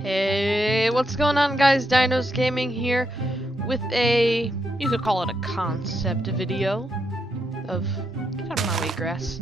Hey, what's going on guys? Dinos Gaming here with a, you could call it a concept video of, get out of my way grass,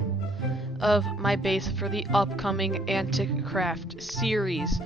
of my base for the upcoming Anticraft series.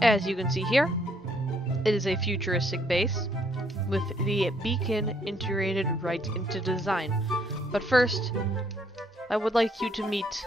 As you can see here, it is a futuristic base with the beacon integrated right into design. But first, I would like you to meet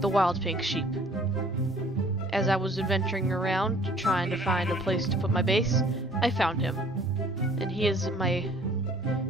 the wild pink sheep as I was adventuring around trying to find a place to put my base, I found him. And he is my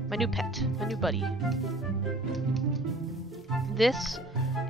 my new pet, my new buddy. This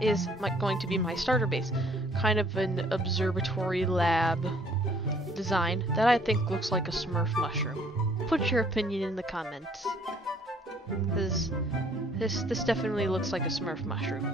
is my, going to be my starter base, kind of an observatory lab design that I think looks like a smurf mushroom. Put your opinion in the comments. This this this definitely looks like a smurf mushroom.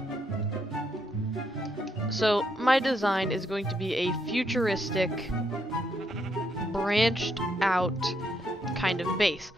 So my design is going to be a futuristic, branched out kind of base.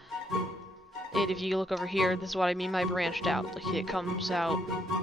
And if you look over here, this is what I mean by branched out. Like it comes out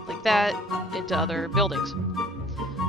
like that into other buildings.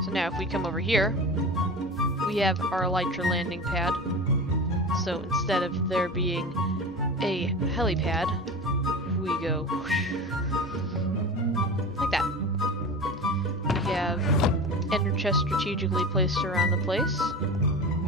So now if we come over here, we have our Elytra landing pad. So instead of there being a helipad, we go like that. We have ender chest strategically placed around the place.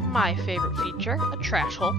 My favorite feature, a trash hole.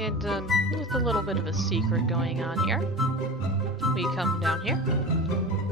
And um, a little bit of a secret going on here. We come down here.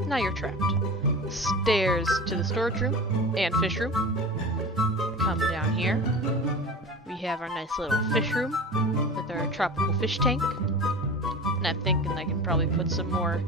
Now you're trapped. Stairs to the storage room and fish room. Come down here. We have our nice little fish room with our tropical fish tank. And I'm thinking I can probably put some more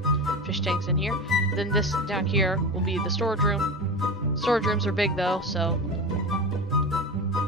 fish tanks in here. Then this down here will be the storage room. Storage rooms are big though, so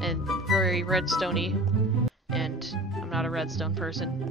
and very redstoney, and I'm not a redstone person.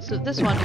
So this one,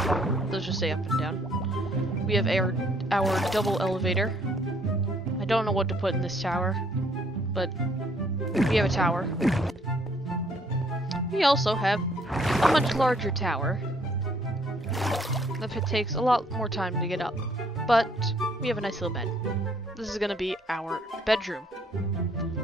let's just stay up and down. We have our our double elevator. I don't know what to put in this tower, but we have a tower. We also have a much larger tower that takes a lot more time to get up. But we have a nice little bed. This is gonna be our bedroom.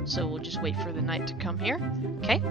So we'll just wait for the night to come here. Okay.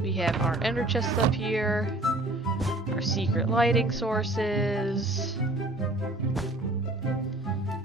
We have our ender chest up here, our secret lighting sources,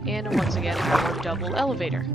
and once again our double elevator.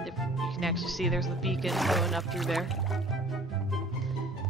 If you can actually see there's the beacon going up through there.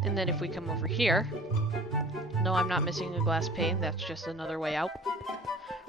And then if we come over here, no, I'm not missing a glass pane. That's just another way out.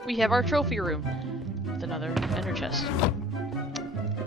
We have our trophy room with another ender chest.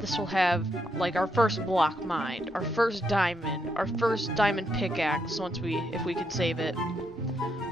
This will have, like, our first block mined, our first diamond, our first diamond pickaxe once we, if we can save it.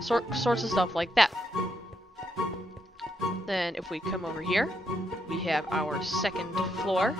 Sort, sorts of stuff like that. Then if we come over here, we have our second floor.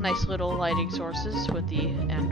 Nice little lighting sources with the end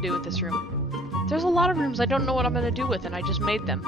to do with this room. There's a lot of rooms I don't know what I'm going to do with, and I just made them.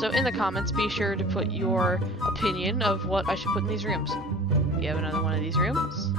So in the comments, be sure to put your opinion of what I should put in these rooms. We have another one of these rooms,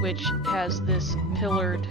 which has this pillared,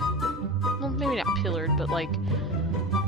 well, maybe not pillared, but like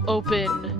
open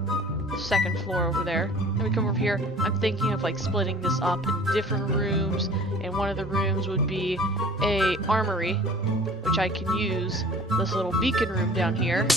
second floor over there. Then we come over here. I'm thinking of like splitting this up in different rooms, and one of the rooms would be a armory, which I can use this little beacon room down here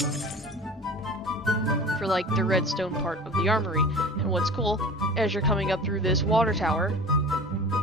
for like the redstone part of the armory. And what's cool, as you're coming up through this water tower,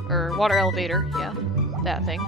or water elevator, yeah, that thing,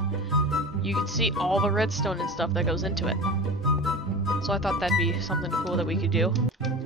you can see all the redstone and stuff that goes into it. So I thought that'd be something cool that we could do. And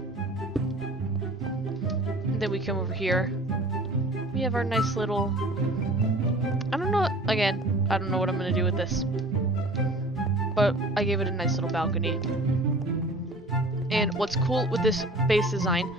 then we come over here. We have our nice little... I don't know, again, I don't know what I'm gonna do with this but I gave it a nice little balcony. And what's cool with this base design,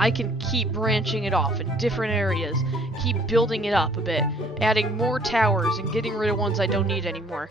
I can keep branching it off in different areas, keep building it up a bit, adding more towers and getting rid of ones I don't need anymore.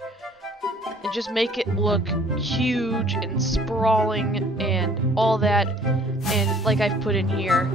And just make it look huge and sprawling and all that. And like I've put in here,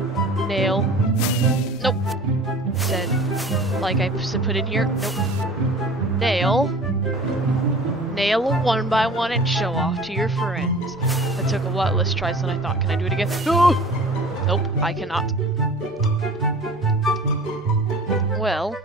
nail. Nope. Said, like I've put in here, nope. Nail nail one by one and show off to your friends. Took a lot less tries than I thought. Can I do it again? No! Nope, I cannot. well,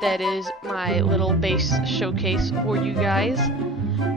that is my little base showcase for you guys.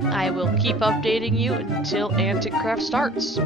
I will keep updating you until Anticraft starts.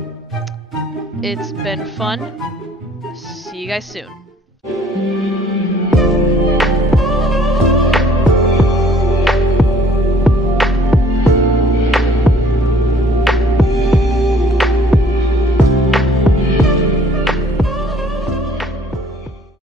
It's been fun. See you guys soon.